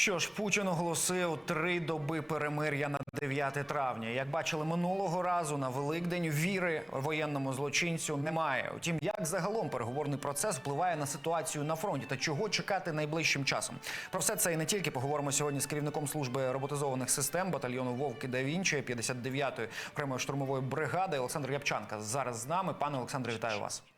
Що ж, Путін оголосив три доби перемир'я на 9 травня. Як бачили минулого разу на Великдень, віри воєнному злочинцю немає. Утім, як загалом переговорний процес впливає на ситуацію на фронті та чого чекати найближчим часом? Про все це і не тільки поговоримо сьогодні з керівником служби роботизованих систем батальйону Вовки да Вінчі 59-ї окремої штурмової бригади Олександр Япчанка. Зараз з нами. Пане Олександре, вітаю вас.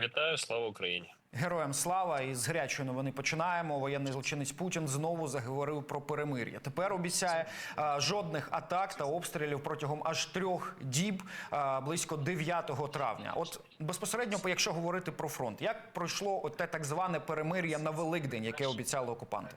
Вітаю, слава Україні. Героям слава і з гарячої новини починаємо. Воєнний злочинець Путін знову заговорив про перемир'я. Тепер обіцяє а, жодних атак та обстрілів протягом аж трьох діб а, близько 9 травня. От безпосередньо, якщо говорити про фронт, як пройшло от те так зване перемир'я на Великдень, яке обіцяли окупанти?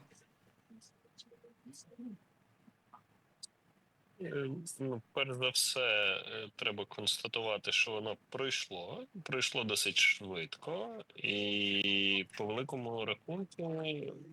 Е, Ну, перш за все, е, треба констатувати, що воно пройшло. Пройшло досить швидко, і по великому рахунку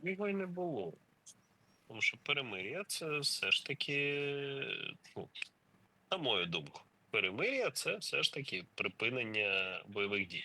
його й не було. Тому що перемир'я це все ж таки, ну, на мою думку, перемир'я це все ж таки припинення бойових дій.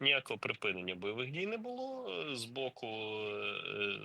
Ніякого припинення бойових дій не було е, з боку е,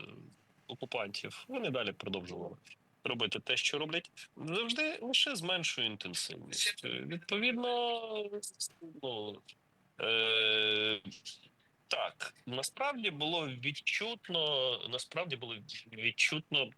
окупантів. Вони далі продовжували робити те, що роблять завжди лише з меншою інтенсивністю. Відповідно, ну е, так насправді було відчутно, насправді було відчутно.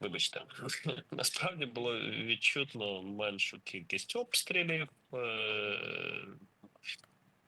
Вибачте, насправді було відчутно меншу кількість обстрілів, е,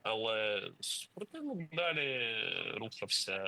але спортивник далі рухався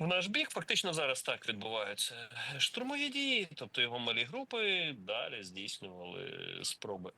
в наш бік фактично зараз так відбуваються штурмові дії, тобто його малі групи далі здійснювали спроби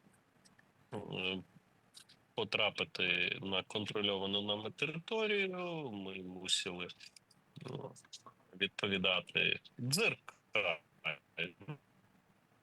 е, потрапити на контрольовану нами територію. Ми мусили ну, відповідати дзеркально.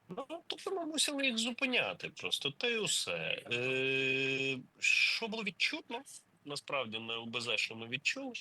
Ну, тобто ми мусили їх зупиняти просто те й усе. Е, що було відчутно, насправді на ОБЗ, що ми відчули,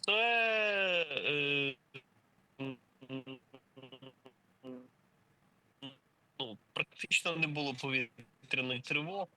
це е, ну, практично не було повітряних тривог.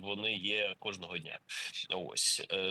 Вони є кожного дня. Ось е,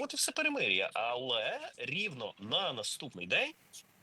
от і все перемир'я. Але рівно на наступний день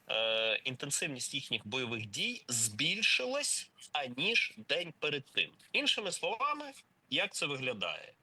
е, інтенсивність їхніх бойових дій збільшилась аніж день перед тим. Іншими словами, як це виглядає?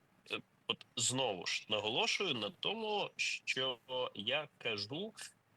От знову ж наголошую на тому, що я кажу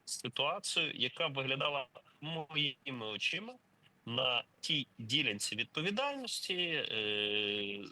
ситуацію, яка виглядала моїми очима на тій ділянці відповідальності, е,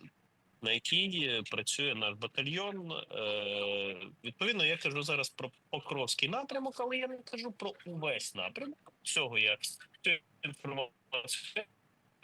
на якій працює наш батальйон. Е, відповідно, я кажу зараз про Покровський напрямок, але я не кажу про увесь напрямок. Цього я цю інформацію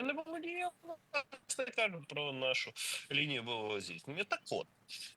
не володію. Це кажу про нашу лінію бойового зіткнення. Так от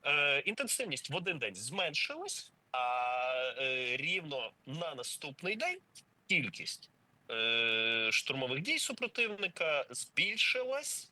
е, інтенсивність в один день зменшилась, а е, рівно на наступний день кількість е, штурмових дій супротивника збільшилась.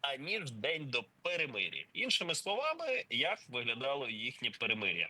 Аніж день до перемир'я. Іншими словами, як виглядало їхнє перемир'я?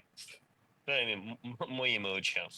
Моїми очами.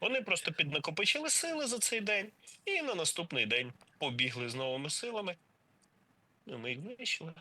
Вони просто піднакопичили сили за цей день і на наступний день побігли з новими силами. Ну, ми їх знищили.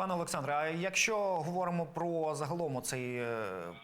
Пане Олександре, а якщо говоримо про загалом цей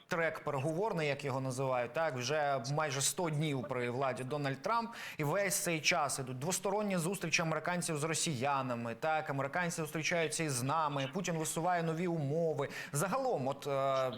трек переговорний, як його називають, так вже майже 100 днів при владі Дональд Трамп, і весь цей час ідуть двосторонні зустрічі американців з росіянами. Так, американці зустрічаються із нами. Путін висуває нові умови. Загалом, от. е,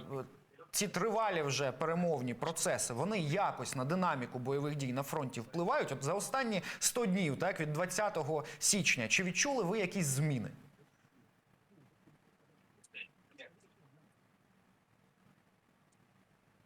ці тривалі вже перемовні процеси, вони якось на динаміку бойових дій на фронті впливають. От за останні 100 днів, так від 20 січня, чи відчули ви якісь зміни?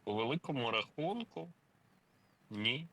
По великому рахунку ні.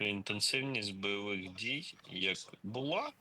Інтенсивність бойових дій як була,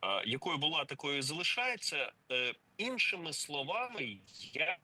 а, якою була, такою і залишається. Е, іншими словами, я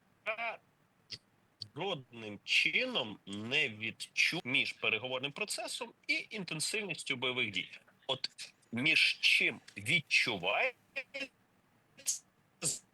жодним чином не відчув між переговорним процесом і інтенсивністю бойових дій. От між чим відчуває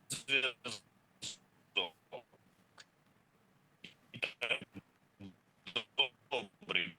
зв'язок. добрий.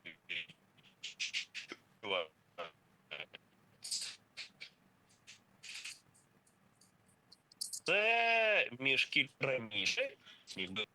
Це мішки раніше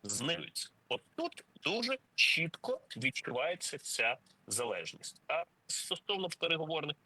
знаються. От тут дуже чітко відчувається ця залежність. А стосовно переговорних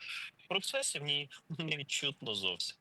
процесів ні не відчутно зовсім.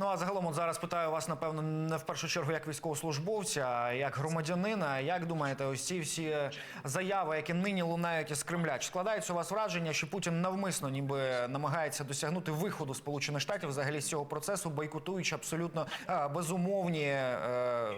Ну а загалом, от зараз питаю вас, напевно, не в першу чергу як військовослужбовця, а як громадянина. Як думаєте, ось ці всі заяви, які нині лунають із Кремля, чи складається у вас враження, що Путін навмисно ніби намагається досягнути виходу Сполучених Штатів взагалі з цього процесу, бойкотуючи абсолютно е, безумовні е,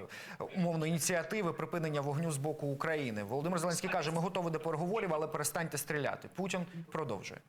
умовно ініціативи припинення вогню з боку України? Володимир Зеленський каже: ми готові до переговорів, але перестаньте стріляти. Путін продовжує.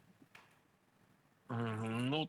Ну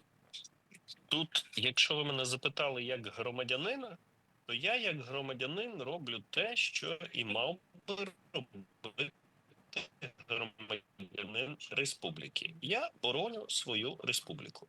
тут, якщо ви мене запитали як громадянина, то я як громадянин роблю те, що і мав би робити громадянин республіки. Я бороню свою республіку.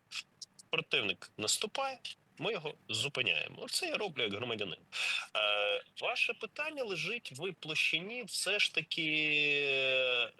Противник наступає. Ми його зупиняємо. Оце я роблю як громадянин. Е, ваше питання лежить в площині все ж таки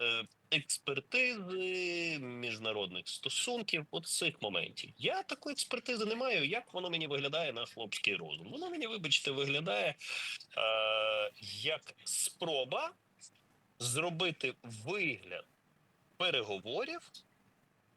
е, експертизи міжнародних стосунків, от цих моментів. Я такої експертизи не маю. Як воно мені виглядає на хлопський розум? Воно мені, вибачте, виглядає е, як спроба зробити вигляд переговорів,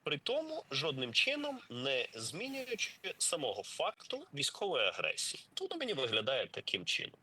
при тому жодним чином не змінюючи самого факту військової агресії. Тут мені виглядає таким чином.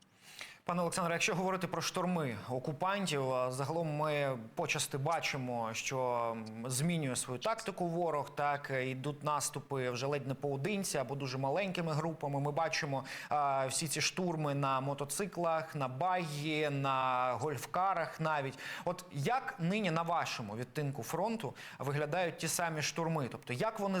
Пане Олександре, якщо говорити про шторми окупантів, загалом ми почасти бачимо, що змінює свою тактику ворог. Так е, йдуть наступи вже ледь не поодинці або дуже маленькими групами. Ми бачимо а, всі ці штурми на мотоциклах, на багі, на гольфкарах. Навіть от як нині на вашому відтинку фронту виглядають ті самі штурми? Тобто, як вони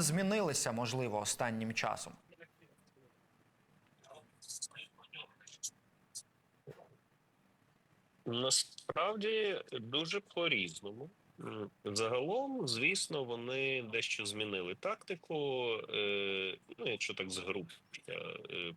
змінилися, можливо, останнім часом? Насправді дуже по-різному. Загалом, звісно, вони дещо змінили тактику. Е, ну, якщо так з груп е,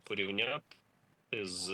порівняти з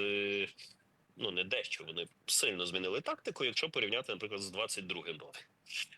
ну не дещо, вони сильно змінили тактику, якщо порівняти, наприклад, з 22-м роком.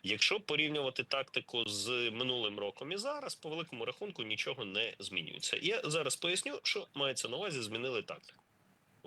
Якщо порівнювати тактику з минулим роком і зараз, по великому рахунку нічого не змінюється. Я зараз поясню, що мається на увазі, змінили тактику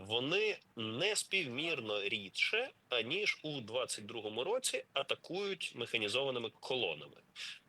вони не співмірно рідше аніж у 22-му році атакують механізованими колонами.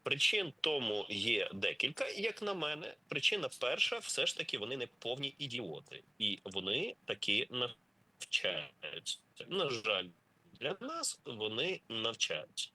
Причин тому є декілька. Як на мене, причина перша, все ж таки, вони не повні ідіоти, і вони таки навчаються. На жаль, для нас вони навчаються.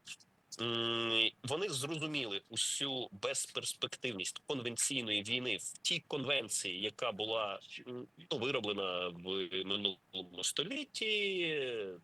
Вони зрозуміли усю безперспективність конвенційної війни в тій конвенції, яка була ну, вироблена в минулому столітті,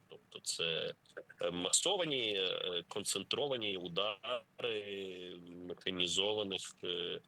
тобто це е, масовані е, концентровані удари механізованих е,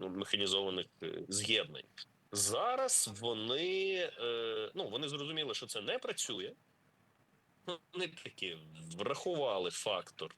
механізованих з'єднань. Зараз вони ну вони зрозуміли, що це не працює. Вони таки врахували фактор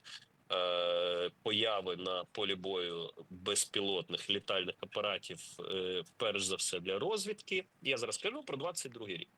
е, появи на полі бою безпілотних літальних апаратів, е, перш за все для розвідки. Я зараз кажу про 22-й рік.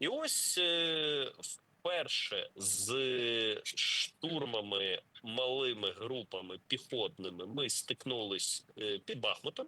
І ось е, вперше з штурмами малими групами піхотними ми стикнулись е, під Бахмутом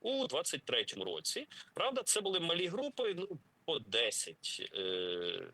у 23-му році. Правда, це були малі групи, ну по 10. Е,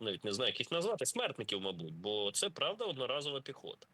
навіть не знаю, як їх назвати, смертників, мабуть, бо це правда одноразова піхота.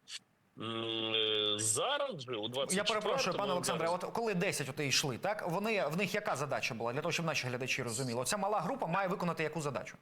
Е, Зараз же у 24 Я перепрошую, пане Олександре. От коли 10 от йшли, так вони в них яка задача була для того, щоб наші глядачі розуміли? Оця мала група має виконати яку задачу?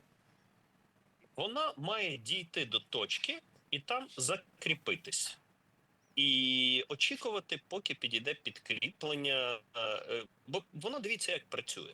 вона має дійти до точки і там закріпитись. І очікувати, поки підійде підкріплення. е, е, Бо воно дивіться, як працює.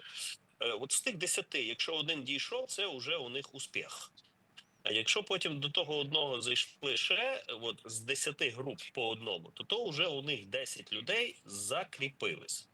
Е, От з тих десяти, якщо один дійшов, це вже у них успіх. А якщо потім до того одного зайшли ще от з 10 груп по одному, то то вже у них 10 людей закріпились.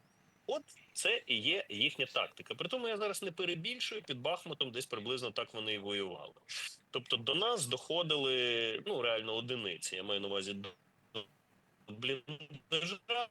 От це і є їхня тактика. При тому я зараз не перебільшую під Бахмутом, десь приблизно так вони і воювали. Тобто до нас доходили ну реально одиниці. Я маю на увазі до бліндажа.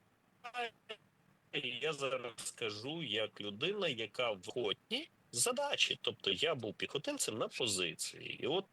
Я зараз скажу як людина, яка в охотні задачі. Тобто я був піхотинцем на позиції, і от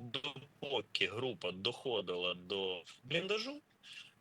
допоки група доходила до бліндажу,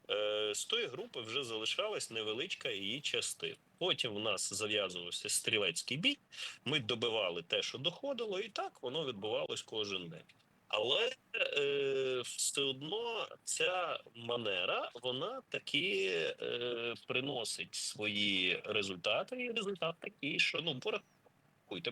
е, з тої групи вже залишалась невеличка її частина. Потім в нас зав'язувався стрілецький бій. Ми добивали те, що доходило, і так воно відбувалось кожен день. Але е, все одно ця манера вона таки е, приносить свої результати, і результат такий, що ну порахуйте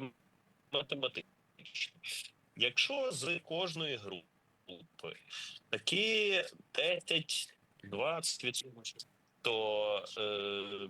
математично. Якщо з кожної групи такі 10-20%, то е,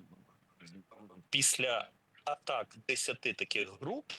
після атак 10 таких груп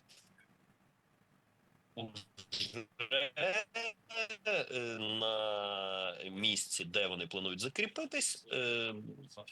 на місці, де вони планують закріпитись, е,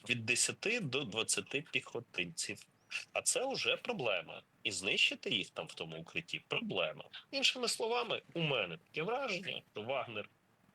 від 10 до 20 піхотинців. А це вже проблема. І знищити їх там в тому укритті проблема. Іншими словами, у мене таке враження, що Вагнер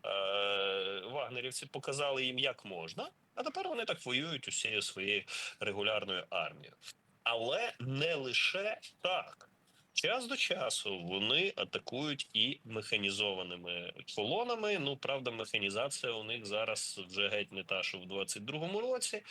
е, вагнерівці показали їм, як можна, а тепер вони так воюють усією своєю регулярною армією. Але не лише так. Час до часу вони атакують і механізованими колонами. Ну правда, механізація у них зараз вже геть не та, що в 22-му році.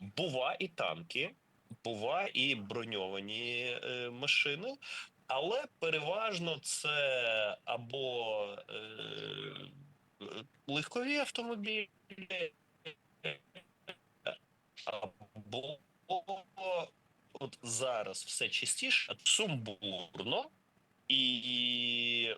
Бува і танки, бува і броньовані е, машини, але переважно це або е, легкові автомобілі, або от зараз все частіше сумбурно і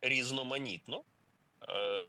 різноманітно. Е,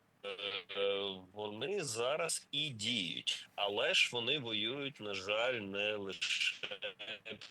е, Вони зараз і діють, але ж вони воюють, на жаль, не лише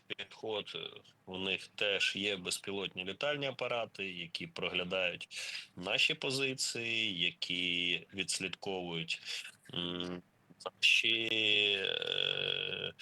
піхотою. У них теж є безпілотні літальні апарати, які проглядають наші позиції, які відслідковують наші е,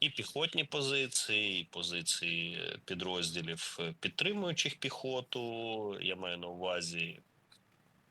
і піхотні позиції, і позиції підрозділів е, підтримуючих піхоту. Я маю на увазі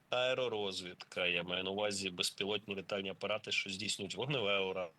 аеророзвідка, я маю на увазі безпілотні літальні апарати, що здійснюють вогневе ураження.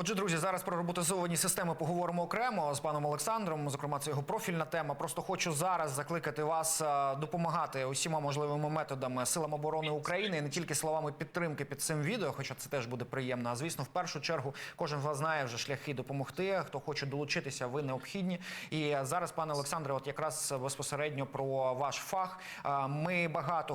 Отже, друзі, зараз про роботизовані системи поговоримо окремо з паном Олександром. Зокрема, це його профільна тема. Просто хочу зараз закликати вас е, допомагати усіма можливими методами силам оборони України і не тільки словами підтримки під цим відео, хоча це теж буде приємно. А звісно, в першу чергу кожен з вас знає вже шляхи допомогти. Хто хоче долучитися, ви необхідні. І зараз, пане Олександре, от якраз безпосередньо про ваш фах. Е, Ми багато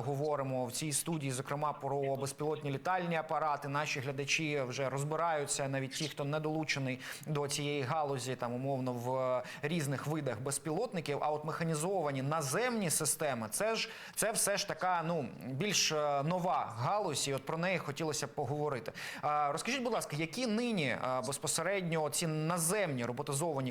говоримо в цій студії, зокрема про безпілотні літальні апарати. Наші глядачі вже розбираються, навіть ті, хто не долучений до цієї галузі, там умовно в різних видах безпілотників. А от механізовані наземні системи, це ж це все ж така ну більш е, нова галузь, і от про неї хотілося б поговорити. Розкажіть, будь ласка, які нині е, безпосередньо ці наземні роботизовані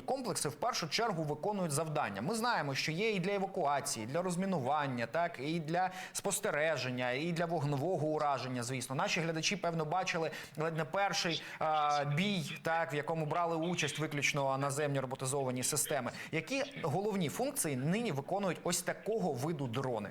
комплекси в першу чергу виконують завдання? Ми знаємо, що є і для евакуації, і для розмінування, так і для спостереження, і для вогневого ураження. Звісно, наші глядачі певно бачили ледь не перший а, бій, так в якому брали участь виключно наземні роботизовані системи. Які головні функції нині виконують ось такого виду дрони?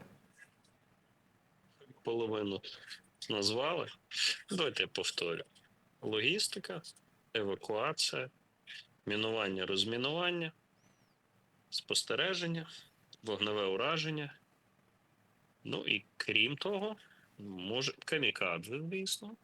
половину назвали. Давайте я повторю: логістика, евакуація, мінування, розмінування, спостереження, вогневе ураження. Ну і крім того, може камікадзе, звісно.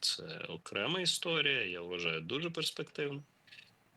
Це окрема історія, я вважаю, дуже перспективна.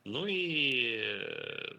Ну і е,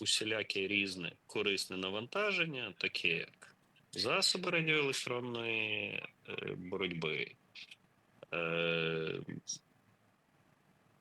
усіляке різне корисне навантаження, таке як засоби радіоелектронної е, боротьби. Е,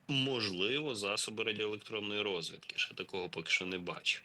можливо, засоби радіоелектронної розвідки. Ще такого поки що не бачив.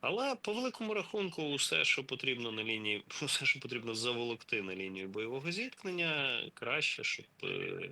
Але по великому рахунку, усе, що потрібно на лінії, все, що потрібно заволокти на лінію бойового зіткнення, краще, щоб е,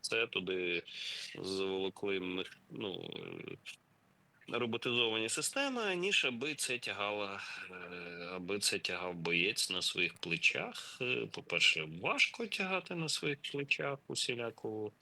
це туди заволокли ну, е, роботизовані системи, ніж аби це тягала, е, аби це тягав боєць на своїх плечах. По-перше, важко тягати на своїх плечах усіляку.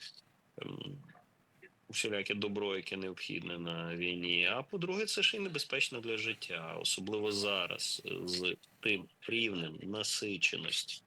Усіляке добро, яке необхідне на війні. А по-друге, це ще й небезпечно для життя, особливо зараз, е, з тим рівнем насиченості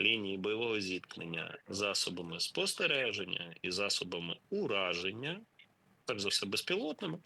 лінії бойового зіткнення засобами спостереження і засобами ураження, так за все безпілотними,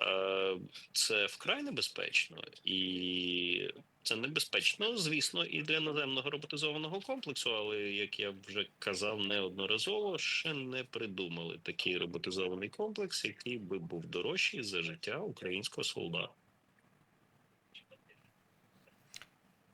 е, це вкрай небезпечно. І Це небезпечно, звісно, і для наземного роботизованого комплексу. Але як я вже казав неодноразово, ще не придумали такий роботизований комплекс, який би був дорожчий за життя українського солдата.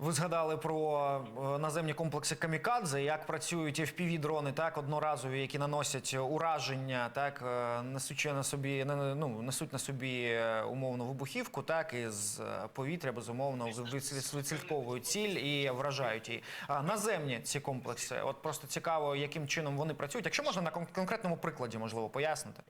Ви згадали про е, наземні комплекси Камікадзе, як працюють fpv дрони, так одноразові, які наносять ураження, так е, несучи на собі ну, несуть на собі е, умовну вибухівку, так і з повітря безумовно відслідковують ціль і вражають її. А наземні ці комплекси, от просто цікаво, яким чином вони працюють. Якщо можна на кон- конкретному прикладі, можливо, пояснити.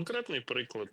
Конкретний приклад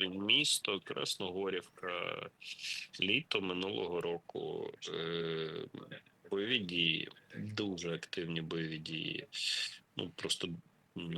е, місто Красногорівка, літо минулого року. е, Бойові дії, дуже активні бойові дії. Ну просто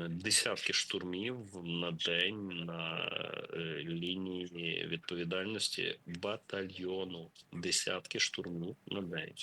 десятки штурмів на день на е, лінії відповідальності батальйону. Десятки штурмів на день.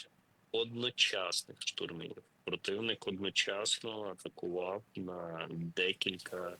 Одночасних штурмів. Противник одночасно атакував на декілька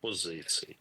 позицій.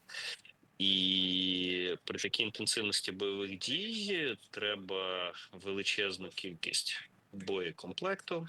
І при такій інтенсивності бойових дій треба величезну кількість боєкомплекту,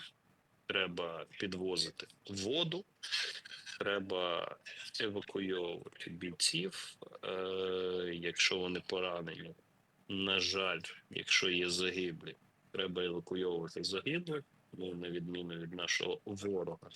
треба підвозити воду, треба евакуйовувати бійців, е, якщо вони поранені. На жаль, якщо є загиблі, треба евакуйовувати загиблих. Ми, на відміну від нашого ворога,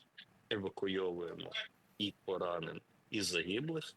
евакуйовуємо і поранених, і загиблих.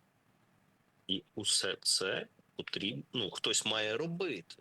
І усе це потрібно. Ну, хтось має робити.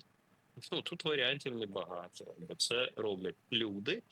Ну тут варіантів небагато. Або це роблять люди,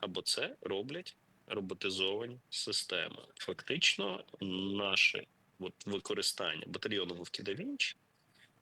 або це роблять роботизовані системи. Фактично, наше от, використання батальйону Вовки да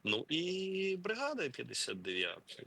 ну і бригада 59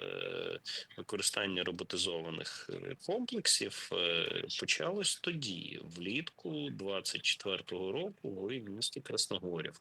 е, використання роботизованих е, комплексів е, почалось тоді, влітку 24-го року, в місті Красногорів.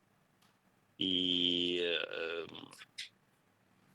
І е,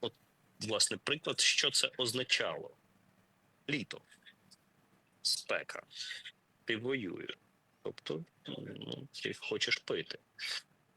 от, власне, приклад, що це означало: літо, спека, ти воюєш, тобто ну, ти хочеш пити.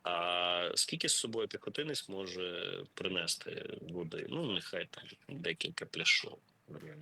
А скільки з собою піхотинець може принести води? Ну, нехай там декілька пляшок,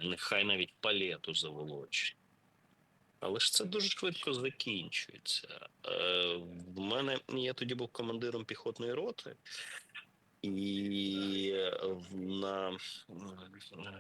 нехай навіть палету заволочить. Але ж це дуже швидко закінчується. Е, в мене я тоді був командиром піхотної роти, і на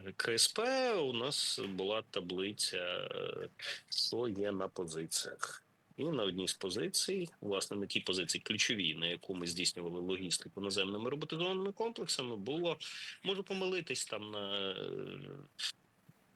е, КСП у нас була таблиця, е, що є на позиціях. І на одній з позицій, власне, на тій позиції ключовій, на яку ми здійснювали логістику наземними роботизованими комплексами, було можу помилитись там на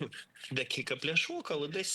е, декілька пляшок, але десь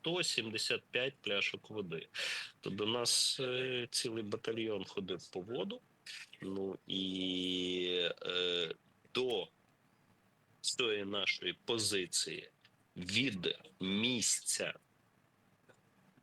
175 пляшок води. То до нас е, цілий батальйон ходив по воду. Ну і е, до цієї нашої позиції від місця,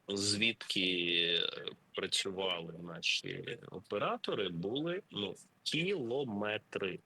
звідки е, працювали наші оператори, були ну, кілометри.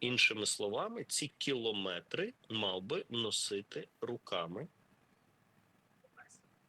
Іншими словами, ці кілометри мав би носити руками.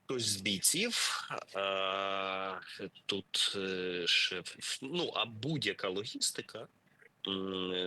Хтось з бійців а, тут е, ще ну а будь-яка логістика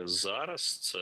зараз це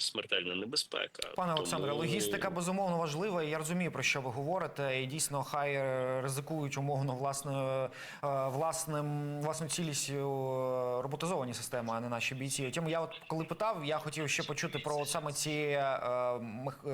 смертельна небезпека. Пане Олександре, Тому- логістика безумовно важлива. і Я розумію про що ви говорите. І дійсно, хай ризикують умовно власною е, власним власною цілістю е, роботизовані системи, а не наші бійці. Тому я, от коли питав, я хотів ще почути про от саме ці е,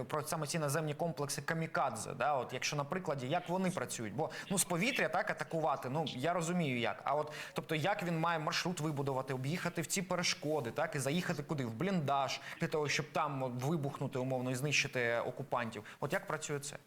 про саме ці наземні комплекси камікадзе. Да, от якщо на прикладі, як вони працюють, бо ну з повітря так атакувати. Ну я розумію, як. А от тобто, як він має маршрут вибудувати, об'їхати в ці перешкоди, так і заїхати куди в бліндаж для того, щоб там от, вибухнути умовно і знищити окупантів. От як працює це?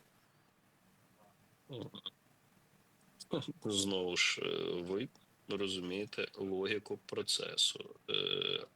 Знову ж е, ви розумієте логіку процесу, Е,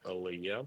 але я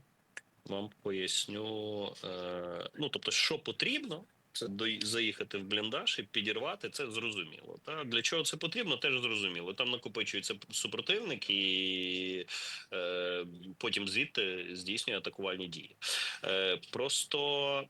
вам поясню. е, Ну тобто, що потрібно. Це заїхати в бліндаж і підірвати це зрозуміло. Та для чого це потрібно, теж зрозуміло. Там накопичується супротивник, і е, потім звідти здійснює атакувальні дії. Е, просто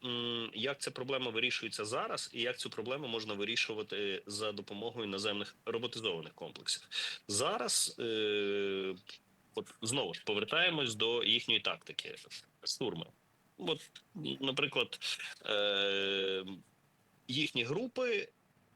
як ця проблема вирішується зараз, і як цю проблему можна вирішувати за допомогою наземних роботизованих комплексів зараз. Е, От знову ж повертаємось до їхньої тактики штурми. От, наприклад, е- їхні групи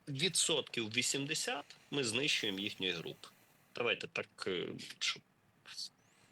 відсотків 80 ми знищуємо їхньої групи. Давайте так, е, щоб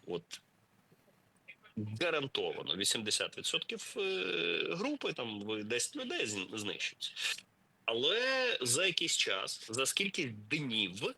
от гарантовано 80% е, групи, там в 10 людей зн- Але за якийсь час, за скільки днів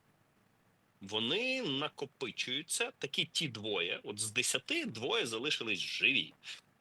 вони накопичуються, такі ті двоє, от з 10 двоє залишились живі.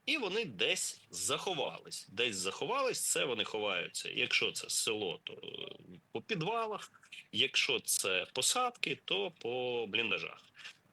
І вони десь заховались. Десь заховались, це вони ховаються. Якщо це село, то е, по підвалах, якщо це посадки, то по бліндажах.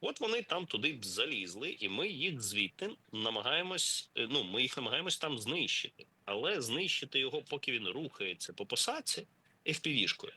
От вони там туди б залізли, і ми їх звідти намагаємось. е, Ну, ми їх намагаємось там знищити, але знищити його, поки він рухається по посадці, FPV-шкою.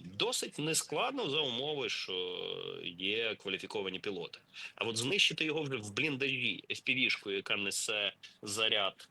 Досить нескладно за умови, що є кваліфіковані пілоти. А от знищити його вже в бліндажі FPV-шкою, яка несе заряд.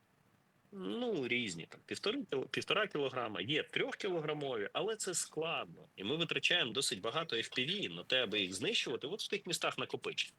Ну, різні там півтори півтора кілограма, є трьохкілограмові, але це складно. І ми витрачаємо досить багато FPV на те, аби їх знищувати. От в тих містах накопичення.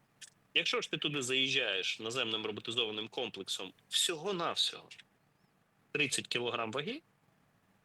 Якщо ж ти туди заїжджаєш наземним роботизованим комплексом всього-навсього 30 кілограм ваги,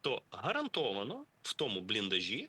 то гарантовано в тому бліндажі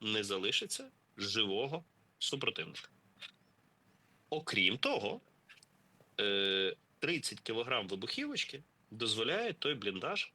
не залишиться живого супротивника. Окрім того, е, 30 кілограм вибухівочки дозволяє той бліндаж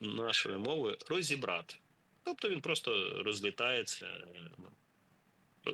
нашою мовою розібрати. Тобто він просто розлітається. е,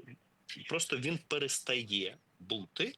Просто він перестає бути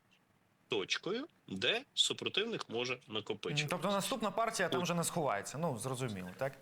точкою, де супротивник може накопичувати. Тобто наступна партія там вже не сховається. Ну, зрозуміло, так?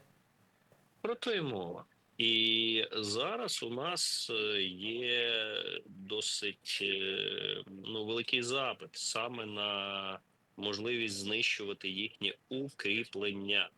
Про й мова. І зараз у нас е, є досить е, ну, великий запит саме на можливість знищувати їхні укріплення.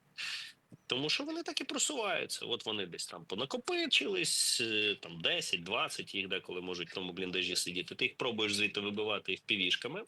Тому що вони так і просуваються. От вони десь там понакопичились, е, там 10-20 їх деколи можуть в тому бліндажі сидіти. Ти їх пробуєш звідти вибивати їх півішками.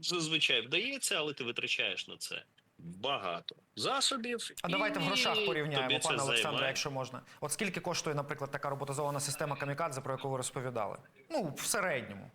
Зазвичай вдається, але ти витрачаєш на це багато засобів. А давайте в грошах порівняємо, пане Олександре, якщо можна. От скільки коштує, наприклад, така роботизована система камікадзе, про яку ви розповідали? Ну, в середньому.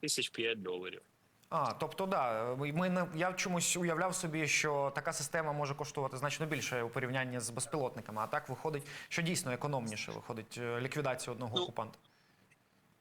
Тисяч п'ять доларів. А, тобто, да, ми не я чомусь уявляв собі, що така система може коштувати значно більше у порівнянні з безпілотниками. А так виходить, що дійсно економніше виходить е, ліквідація одного Ну, окупанта.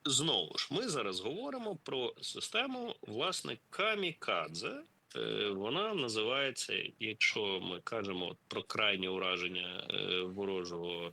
Знову ж, ми зараз говоримо про систему власне камікадзе. Е, Вона називається, якщо ми кажемо про крайнє ураження е, ворожого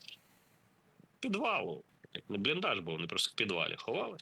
підвалу, як не бліндаж, бо вони просто в підвалі ховали,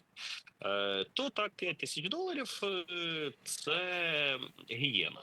е, то так 5 тисяч доларів е, це гієна.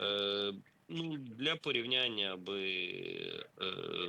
Е, Ну, для порівняння, аби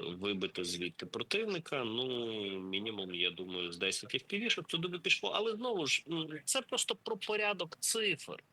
вибити звідти противника, ну мінімум, я думаю, з 10 FPV-шок туди би пішло. Але знову ж це просто про порядок цифр.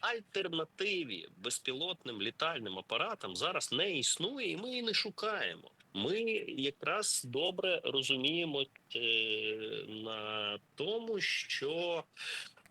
Альтернативі безпілотним літальним апаратам зараз не існує, і ми її не шукаємо. Ми якраз добре розуміємо е, на тому, що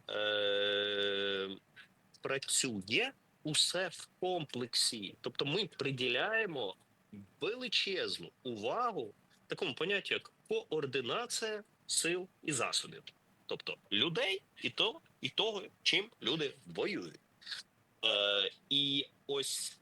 е, працює усе в комплексі. Тобто ми приділяємо величезну увагу такому поняттю, як координація сил і засобів. Тобто людей і то, і того, чим люди воюють. Е, і ось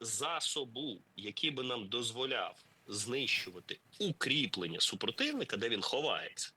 засобу, який би нам дозволяв знищувати укріплення супротивника, де він ховається.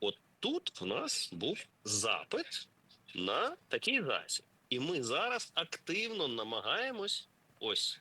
От тут в нас був запит на такий засіб. І ми зараз активно намагаємось ось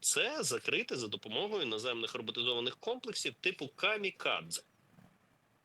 це закрити за допомогою наземних роботизованих комплексів типу Камікадзе.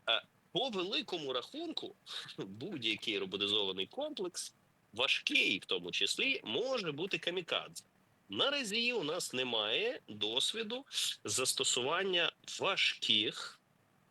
Е, По великому рахунку, будь-який роботизований комплекс, важкий в тому числі, може бути камікадзе. Наразі у нас немає досвіду застосування важких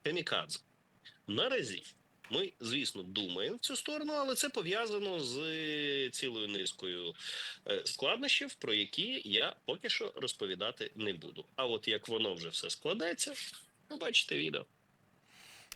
камікадзе. Наразі ми, звісно, думаємо в цю сторону, але це пов'язано з цілою низкою е, складнощів, про які я поки що розповідати не буду. А от як воно вже все складеться, побачите відео.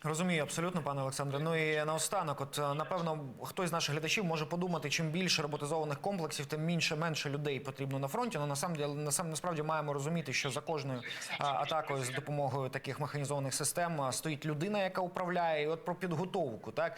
Розумію абсолютно, пане Олександре. Ну і наостанок, от е, напевно, хтось з наших глядачів може подумати, чим більше роботизованих комплексів, тим менше менше людей потрібно на фронті. Ну насам, насправді маємо розуміти, що за кожною атакою з допомогою таких механізованих систем стоїть людина, яка управляє. І от про підготовку, так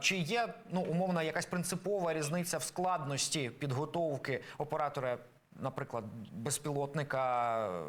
чи є ну умовно якась принципова різниця в складності підготовки оператора? Наприклад, безпілотника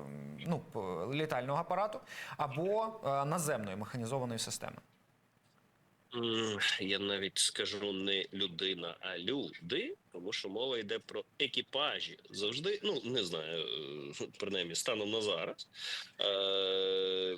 ну літального апарату або е, наземної механізованої системи. Я навіть скажу не людина, а люди, тому що мова йде про екіпажі. Завжди, ну не знаю, е, принаймні станом на зараз. Е-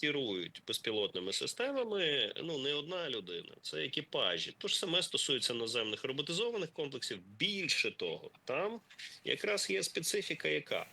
Керують безпілотними системами ну не одна людина, це екіпажі. То ж саме стосується наземних роботизованих комплексів. Більше того, там якраз є специфіка, яка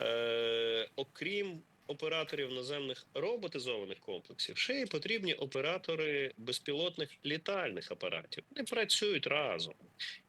е, окрім операторів наземних роботизованих комплексів, ще й потрібні оператори безпілотних літальних апаратів. Вони працюють разом.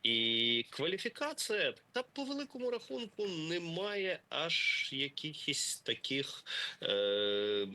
І кваліфікація та по великому рахунку немає аж якихось таких. Е,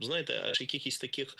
знаєте, аж якихось таких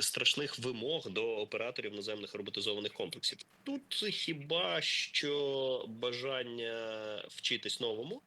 страшних вимог до операторів наземних роботизованих комплексів. Тут хіба що бажання вчитись новому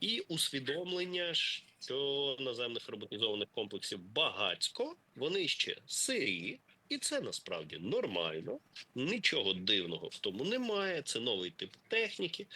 і усвідомлення, що наземних роботизованих комплексів багатько, вони ще сирі, і це насправді нормально. Нічого дивного в тому немає. Це новий тип техніки,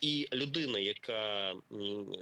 і людина, яка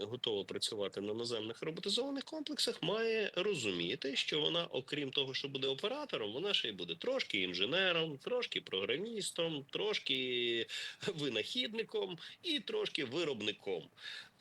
готова працювати на наземних роботизованих комплексах, має розуміти, що вона, окрім того, що буде оператором, вона ще й буде трошки інженером, трошки програмістом, трошки винахідником і трошки виробником.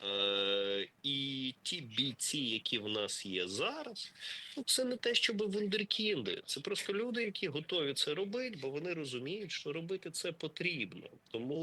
Е, і ті бійці, які в нас є зараз, ну це не те, щоб вундеркінди. Це просто люди, які готові це робити, бо вони розуміють, що робити це потрібно. Тому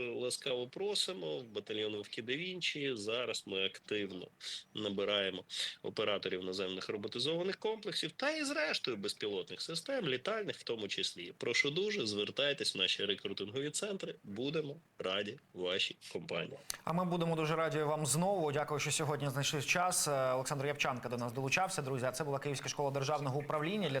ласкаво просимо в батальйон Вовки да Вінчі. Зараз ми активно набираємо операторів наземних роботизованих комплексів та і зрештою безпілотних систем, літальних в тому числі. Прошу дуже звертайтесь в наші рекрутингові центри. Будемо раді вашій компанії. А ми будемо дуже раді вам знову. Дякую, що сьогодні знайшли час. Е, Олександр Япчанка до нас долучався. Друзі, а це була Київська школа державного управління. Для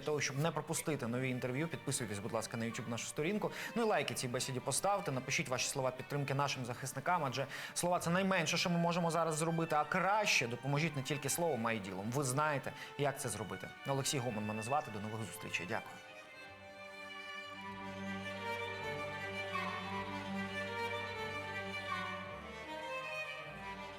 того, щоб не пропустити нові інтерв'ю, підписуйтесь, будь ласка, на YouTube нашу сторінку. Ну і лайки цій бесіді поставте. Напишіть ваші слова підтримки нашим захисникам. Адже слова це найменше, що ми можемо зараз зробити. А краще допоможіть не тільки словом, а й ділом. Ви знаєте, як це зробити. Олексій Гоман мене звати. До нових зустрічей. Дякую.